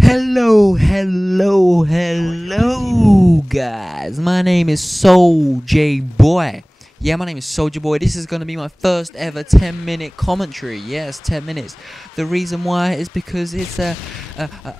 Hello, hello, hello, guys. My name is Saulge-A-Boi. Yeah, my name is Soldier Boy. This is going to be my first ever 10 minute commentary. Yes, 10 minutes. The reason why is because it's a, a, a,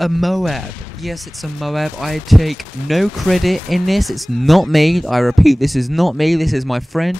a Moab. Yes, it's a Moab. I take no credit in this. It's not me. I repeat, this is not me. This is my friend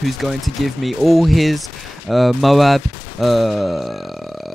who's going to give me all his uh, Moab. Uh,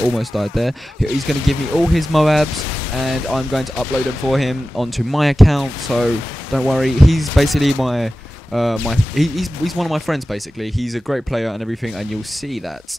almost died there. He's going to give me all his Moabs, and I'm going to upload them for him onto my account. So don't worry. He's basically my uh, my he, he's he's one of my friends basically. He's a great player and everything, and you'll see that.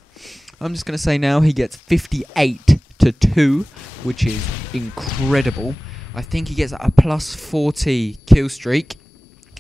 I'm just going to say now he gets 58 to two, which is incredible. I think he gets a plus 40 kill streak,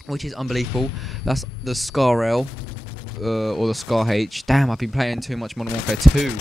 which is unbelievable. That's the Scar L. Uh, or the Scar H. Damn, I've been playing too much Modern Warfare 2.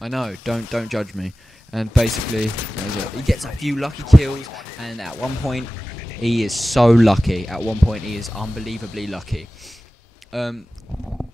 I know. Don't don't judge me. And basically, he gets a few lucky kills, and at one point, he is so lucky. At one point, he is unbelievably lucky. Um,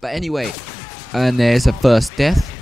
but anyway, and there's a first death.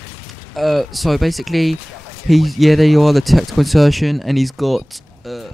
Uh, so basically, he's yeah, there you are, the tactical insertion, and he's got uh,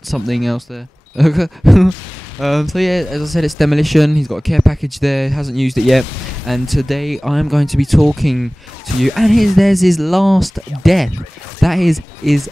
something else there. um, so yeah, as I said, it's demolition. He's got a care package there. Hasn't used it yet. And today I am going to be talking to you. And his, there's his last death. That is is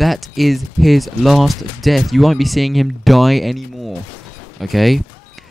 that is his last death. You won't be seeing him die anymore. Okay.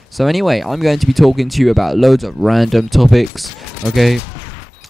So anyway, I'm going to be talking to you about loads of random topics. Okay.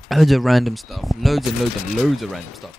Loads of random stuff. Loads and loads and loads of random stuff.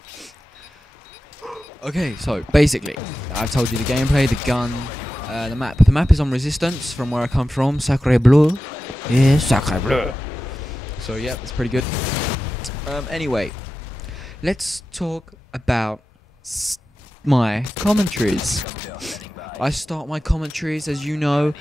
Okay, so basically, I've told you the gameplay, the gun, uh, the map. The map is on Resistance from where I come from, Sacre Bleu. Yeah, Sacre Bleu. So yeah, it's pretty good. Um, anyway, let's talk about my commentaries. I start my commentaries, as you know,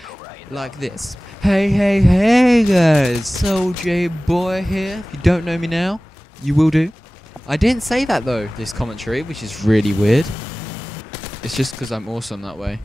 like this. Hey, hey, hey, guys! Soulja Boy here. If you don't know me now, you will do. I didn't say that though, this commentary, which is really weird. It's just because I'm awesome that way.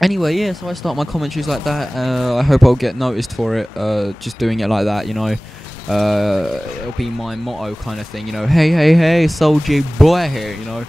Anyway, yeah, so I start my commentaries like that. Uh, I hope I'll get noticed for it. Uh, just doing it like that, you know. Uh, it'll be my motto kind of thing, you know. Hey, hey, hey, Soulja Boy here, you know.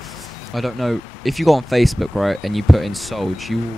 I don't know if you go on Facebook, right, and you put in Saulge, you,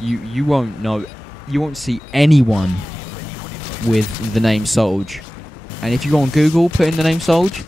you, you won't know, you won't see anyone with the name Saulge. And if you go on Google, put in the name Saulge,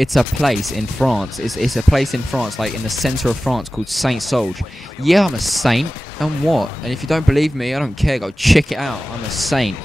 it's a place in France. It's, it's a place in France, like in the center of France, called Saint Saulge. Yeah, I'm a saint. And what? And if you don't believe me, I don't care. Go check it out. I'm a saint,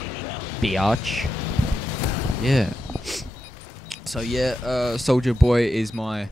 biatch. Yeah. So yeah, uh, Saulge-A-Boi is my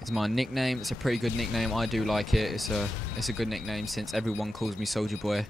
is my nickname. It's a pretty good nickname. I do like it. It's a it's a good nickname since everyone calls me Soldier Boy.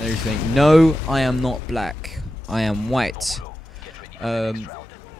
Everything. No, I am not black. I am white. Um,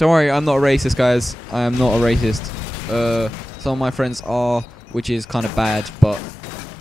don't worry, I'm not a racist, guys. I am not a racist. Uh, some of my friends are, which is kind of bad, but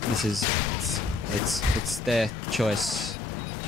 this is it's, it's it's their choice.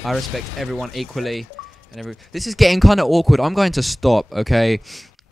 I respect everyone equally, and every. This is getting kind of awkward. I'm going to stop. Okay.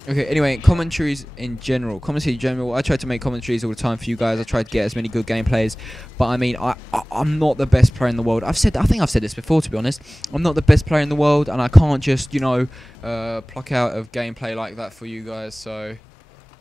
Okay, anyway, commentaries in general. Commentary in general. I try to make commentaries all the time for you guys. I try to get as many good gameplays. But I mean, I, I am not the best player in the world. I've said I think I've said this before to be honest. I'm not the best player in the world and I can't just, you know, uh, pluck out of gameplay like that for you guys. So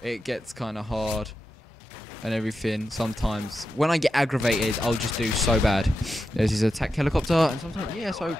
it gets kind of hard and everything sometimes. When I get aggravated, I'll just do so bad. There's his attack helicopter and sometimes yeah, so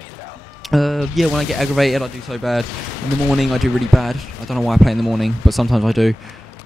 uh, yeah, when I get aggravated, I do so bad. In the morning, I do really bad. I don't know why I play in the morning, but sometimes I do.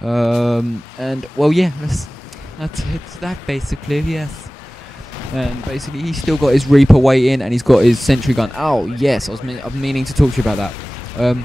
Um, and, well, yeah, that's, that's it's that basically, yes. And basically, he's still got his Reaper waiting, and he's got his Sentry Gun. Oh, yes, I was mean, I'm meaning to talk to you about that. Um,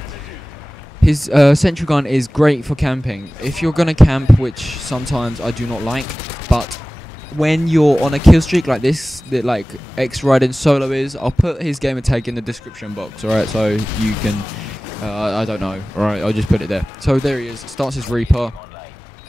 his uh, Sentry Gun is great for camping. If you're going to camp, which sometimes I do not like, but when you're on a kill streak like this, that like X Riding Solo is, I'll put his gamer tag in the description box, alright? So you can, uh, I don't know, alright? I'll just put it there. So there he is, starts his Reaper,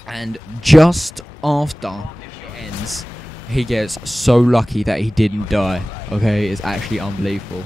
and just after it ends, he gets so lucky that he didn't die, okay? It's actually unbelievable.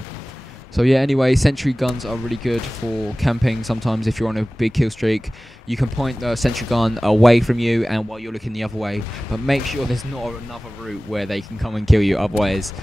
So yeah, anyway, sentry guns are really good for camping. Sometimes if you're on a big kill streak, you can point the sentry gun away from you and while you're looking the other way. But make sure there's not another route where they can come and kill you. Otherwise,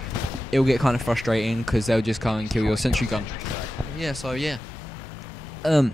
it'll get kind of frustrating because they'll just come and kill your sentry gun. Yeah, so yeah. Um,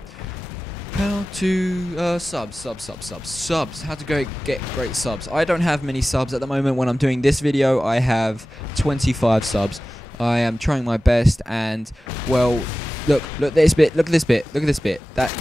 how to uh, subs, subs, subs, subs, subs. How to go get great subs. I don't have many subs at the moment. When I'm doing this video, I have 25 subs. I am trying my best, and well, look, look this bit. Look at this bit. Look at this bit. That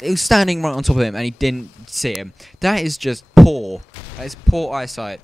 he was standing right on top of him, and he didn't see him. That is just poor. That is poor eyesight,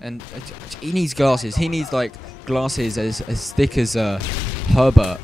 and uh, he needs glasses. He needs like glasses as as thick as uh, Herbert.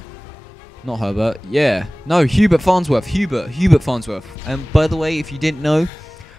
Not Herbert. Yeah. No, Hubert Farnsworth. Hubert. Hubert Farnsworth. And by the way, if you didn't know,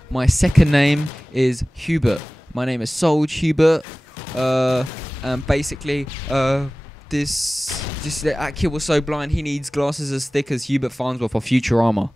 my second name is Hubert. My name is Saulge Hubert. Uh, and basically, uh, this this that kid was so blind he needs glasses as thick as Hubert Farnsworth or Futurama.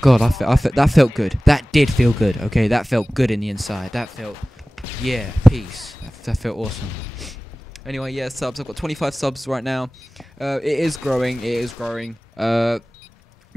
God, I, fe- I fe- that felt good. That did feel good. Okay, that felt good in the inside. That felt, yeah, peace. That, that felt awesome. Anyway, yeah, subs. I've got 25 subs right now. Uh, it is growing. It is growing. Uh,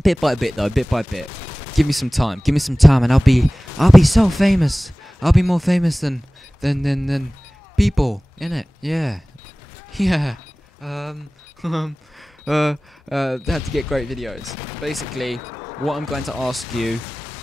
bit by bit though. Bit by bit. Give me some time. Give me some time, and I'll be I'll be so famous. I'll be more famous than than than than people in it. Yeah, yeah. Um, uh, uh, had to get great videos. Basically, what I'm going to ask you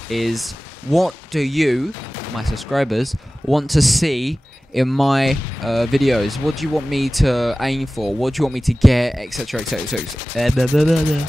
is, what do you, my subscribers, want to see in my uh, videos. What do you want me to aim for? What do you want me to get, etc., etc., etc.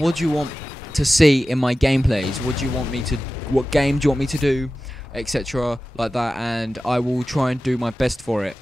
What do you want to see in my gameplays? What do you want me to? What game do you want me to do, etc., like that? And I will try and do my best for it.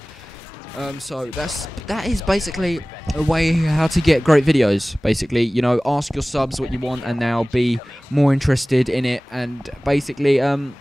Um, so that's that is basically a way how to get great videos. Basically, you know, ask your subs what you want, and they'll be more interested in it. And basically, um,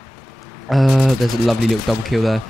uh, there's a lovely little double kill there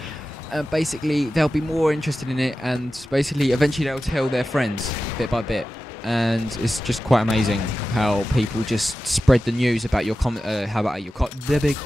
uh, basically they'll be more interested in it and basically eventually they'll tell their friends bit by bit and it's just quite amazing how people just spread the news about your comment uh, how about your co- the big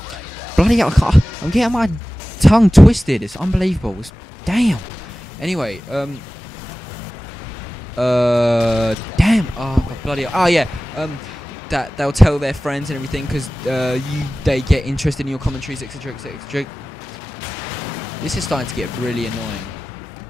bloody hell, I'm getting my tongue twisted it's unbelievable it's, damn anyway um uh damn oh bloody oh yeah um that they'll tell their friends and everything because uh, you they get interested in your commentaries etc etc this is starting to get really annoying.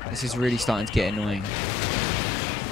This is really starting to get annoying.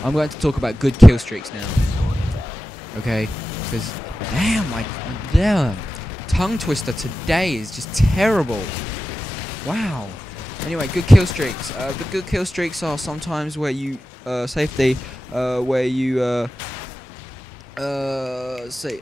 I'm going to talk about good kill streaks now. Okay? Because, damn, my, damn, tongue twister today is just terrible. Wow. Anyway, good kill streaks. Uh, the good kill streaks are sometimes where you, uh, safety, uh, where you, uh, uh, say,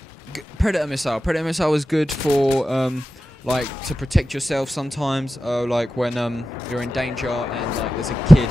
Predator missile. Predator missile is good for, um, like to protect yourself sometimes uh, like when um, you're in danger and like there's a kid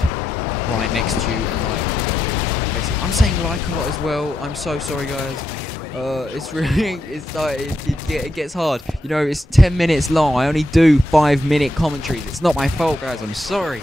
right next to you and like I'm saying like a lot as well I'm so sorry guys uh, it's really it's like it, it, gets hard. You know it's 10 minutes long. I only do 5 minute commentaries. It's not my fault guys. I'm sorry.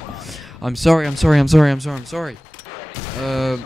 I'm sorry I'm sorry I'm sorry I'm sorry I'm sorry. Uh,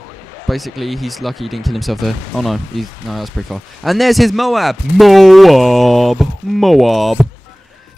basically he's lucky he didn't kill himself there. Oh no. He's no that's pretty far. And there's his Moab. Moab. Moab.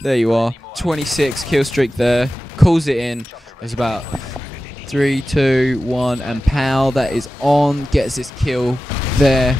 There you are. 26 kill streak there. Calls it in. There's about three, two, one, and pow. that is on. Gets this kill there.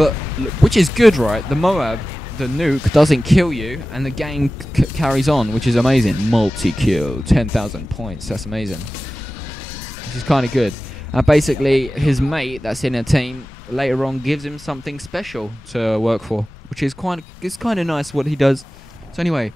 But which is good, right? The Moab, the nuke doesn't kill you, and the game carries on, which is amazing. Multi kill, 10,000 points. That's amazing. Which is kind of good. And basically, his mate that's in a team later on gives him something special to work for, which is quite it's kind of nice what he does. So anyway,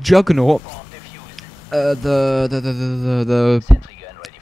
Juggernaut. Uh, the the the the the.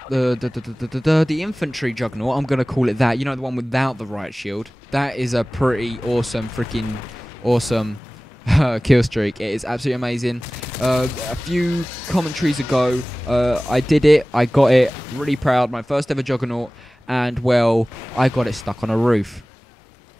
The the, the, the, the, the, infantry juggernaut, I'm gonna call it that. You know the one without the right shield. That is a pretty awesome, freaking awesome kill streak. It is absolutely amazing. Uh, a few commentaries ago, uh, I did it. I got it. Really proud. My first ever juggernaut, and well, I got it stuck on a roof.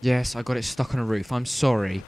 Yes, I got it stuck on a roof. I'm sorry.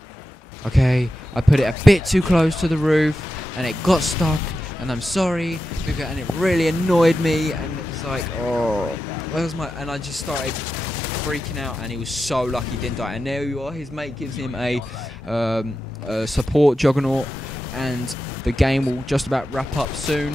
Okay, I put it a bit too close to the roof and it got stuck and I'm sorry and it really annoyed me and it was like, oh, where's my, and I just started freaking out and he was so lucky he didn't die. And there you are, his mate gives him a, um, a support juggernaut and the game will just about wrap up soon.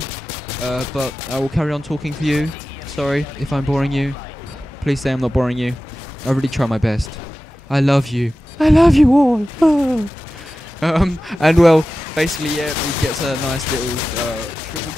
Uh, but I will carry on talking for you. Sorry if I'm boring you. Please say I'm not boring you. I really try my best. I love you. I love you all. um, and well, basically, yeah, he gets a nice little uh,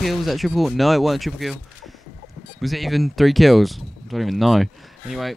kill. Was that triple? No, it wasn't triple kill. Was it even three kills? I don't even know. Anyway,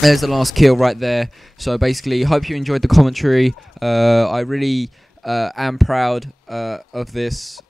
there's the last kill right there. So basically, hope you enjoyed the commentary. Uh, I really uh, am proud uh, of this,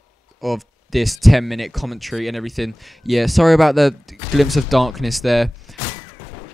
of this 10 minute commentary and everything. Yeah, sorry about the glimpse of darkness there.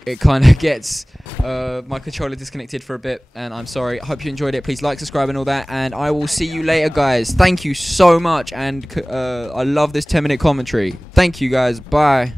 It kind of gets uh, my controller disconnected for a bit, and I'm sorry. I hope you enjoyed it. Please like, subscribe, and all that. And I will see you later, guys. Thank you so much, and uh, I love this 10 minute commentary. Thank you, guys. Bye.